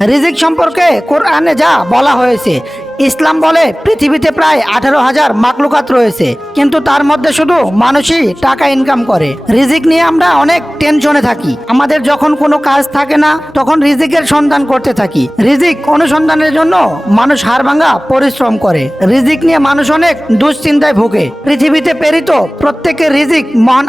রিজিক সম্পর্কে কোরআনে যা বলা হয়েছে ইসলাম বলে পৃথিবীতে প্রায় আঠারো হাজার মাকলুকাত রয়েছে। কিন্তু তার মধ্যে শুধু মানুষই টাকা ইনকাম করে। রিজিক নিয়ে আমরা অনেক টেনশনে থাকি। আমাদের যখন কোনো কাজ থাকে না, তখন রিজিকের সন্ধান করতে থাকি। রিজিক অনুসন্ধানের জন্য মানুষ হাড়ভাঙ্গা পরিশ্রম করে। রিজিক নিয়ে মানুষ অনেক দুশ্চিন্তায় ভোগে। পৃথিবীতে প্রেরিত প্রত্যেকের রিজিক মহান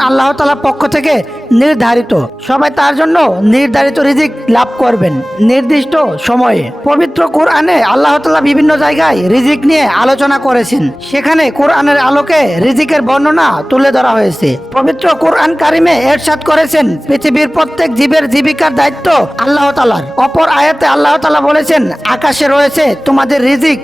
আল্লাহ তালার পক্ষ থেকে নির্ধারিত। সবাই তার জন্য নির্ধারিত রিজিক লাভ করবেন। নির্দিষ্ট সময়ে। পবিত্র কোরআনে আল্লাহ তালা বিভিন্ন জায়গায় রিজিক নিয়ে আলোচনা করেছেন। সেখানে কোরআনের আলোকে রিজিকের বর্ণনা তুলে ধরা হয়েছে। পবিত্র কোরআন কারিমে এরশাদ করেছেন, পৃথিবীর প্রত্যেক জীবের জীবিকার দায়িত্ব আল্লাহ তালার অপর আয়াতে আল্লাহ তালা বলেছেন, আকাশে রয়েছে তোমাদের রিজিক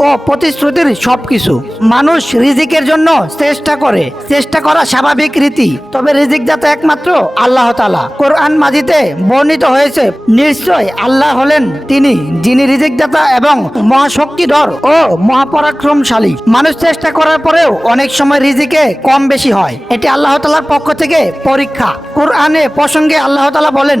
ও প্রতিশ্রুতির সবকিছু। মানুষ রিজিকের জন্য চেষ্টা করে, চেষ্টা করা স্বাভাবিক রীতি। তবে রিজিক দাতা একমাত্র আল্লাহ তালা কোরআন মাজিতে বর্ণিত হয়েছে, নিশ্চয় আল্লাহ হলেন তিনি যিনি রিজিক দাতা এবং মহাশক্তিধর ও মহাপরাক্রমশালী। মানুষ চেষ্টা করার পরেও অনেক সময় রিজিকে কম বেশি হয়। এটি আল্লাহ তালার পক্ষ থেকে পরীক্ষা। কোরআনে প্রসঙ্গে আল্লাহ তালা বলেন,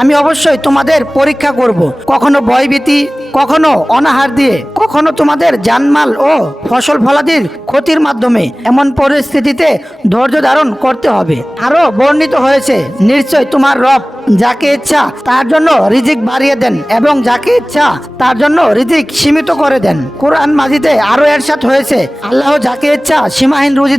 আমি অবশ্যই তোমাদের পরীক্ষা করব। কখনো ভয়ভীতি, কখনো অনাহার দিয়ে, কখনো তোমাদের জানমাল ও ফসল ফলাদির ক্ষতির মাধ্যমে এমন পরিস্থিতিতে ধৈর্য ধারণ করতে হবে। আরও বর্ণিত হয়েছে, নিশ্চয় তোমার রব যাকে ইচ্ছা তার জন্য রিজিক বাড়িয়ে দেন এবং যাকে ইচ্ছা তার জন্য রিজিক সীমিত করে দেন। কোরআন মাজিদে আরও এরশাদ হয়েছে, আল্লাহ যাকে ইচ্ছা সীমাহীন রুজি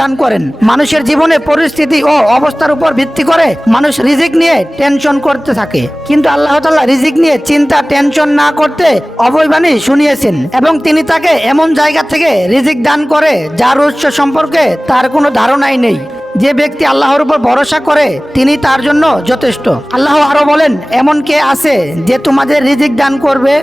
দান করেন। মানুষের জীবনে পরিস্থিতি ও অবস্থার উপর ভিত্তি করে মানুষ রিজিক নিয়ে টেনশন করতে থাকে। কিন্তু আল্লাহ তাল্লাহ রিজিক নিয়ে চিন্তা, টেনশন না করতে অবৈবাণী শুনিয়েছেন এবং তিনি তাকে এমন জায়গা থেকে রিজিক দান করে যার উৎস সম্পর্কে তার কোনো ধারণাই নেই। যে ব্যক্তি আল্লাহর উপর ভরসা করে, তিনি তার জন্য যথেষ্ট। আল্লাহ আরও বলেন, এমন কে আছে যে তোমাদের রিজিক দান করবে?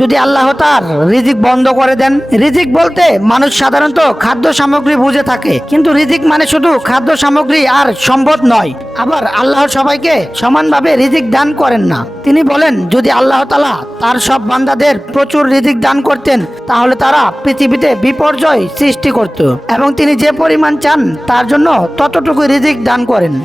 যদি আল্লাহ তার রিজিক বন্ধ করে দেন। রিজিক বলতে মানুষ সাধারণত খাদ্য সামগ্রী বুঝে থাকে, কিন্তু রিজিক মানে শুধু খাদ্য সামগ্রী আর সম্পদ নয়। আবার আল্লাহ সবাইকে সমানভাবে রিজিক দান করেন না। তিনি বলেন, যদি আল্লাহ তালা তার সব বান্দাদের প্রচুর রিজিক দান করতেন, তাহলে তারা পৃথিবীতে বিপর্যয় সৃষ্টি করত। এবং তিনি যে পরিমাণ চান, তার জন্য ততটুকু রিজিক দান করেন।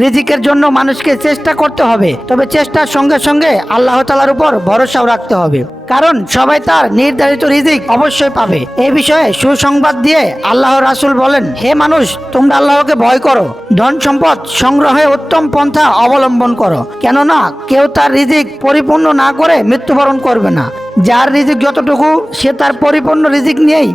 রিজিকের জন্য মানুষকে চেষ্টা করতে হবে, তবে চেষ্টার সঙ্গে সঙ্গে আল্লাহ তালার উপর ভরসাও রাখতে হবে। কারণ সবাই তার নির্ধারিত রিজিক অবশ্যই পাবে। এই বিষয়ে সুসংবাদ দিয়ে আল্লাহ রাসুল বলেন, হে মানুষ, তোমরা আল্লাহকে ভয় করো। ধন সম্পদ সংগ্রহে উত্তম পন্থা অবলম্বন করো। কেননা, কেউ তার রিজিক পরিপূর্ণ না করে মৃত্যুবরণ করবে না। যার রিজিক যতটুকু, সে তার পরিপূর্ণ রিজিক নিয়েই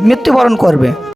মৃত্যুবরণ করবে।